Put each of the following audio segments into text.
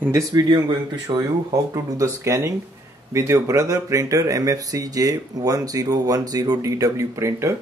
In this video I'm going to show you how to do the scanning with your brother printer MFC J1010DW printer.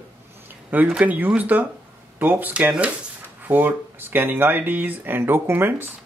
Now you can use the top scanner for scanning IDs and documents.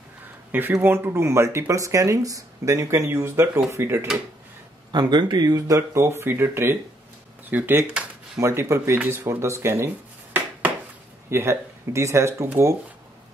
If you want to do multiple scannings then you can use the top feeder tray. I'm going to use the top feeder tray. So you take multiple pages for the scanning. Ha this has to go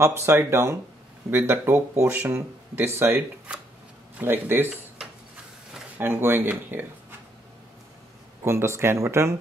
upside down with the top portion this side like this and going in here. On the scan button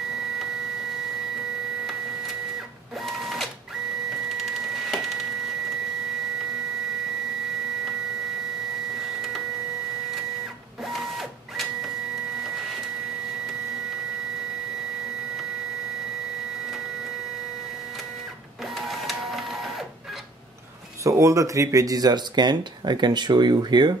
so all the three pages are scanned. I can show you here.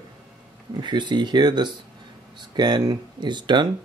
If you see here this scan is done.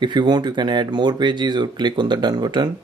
If you want you can add more pages or click on the done button.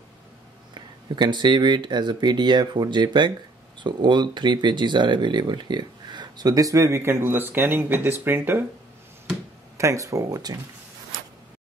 You can save it as a PDF or JPEG. So all three pages are available here. So this way we can do the scanning with this printer. Thanks for watching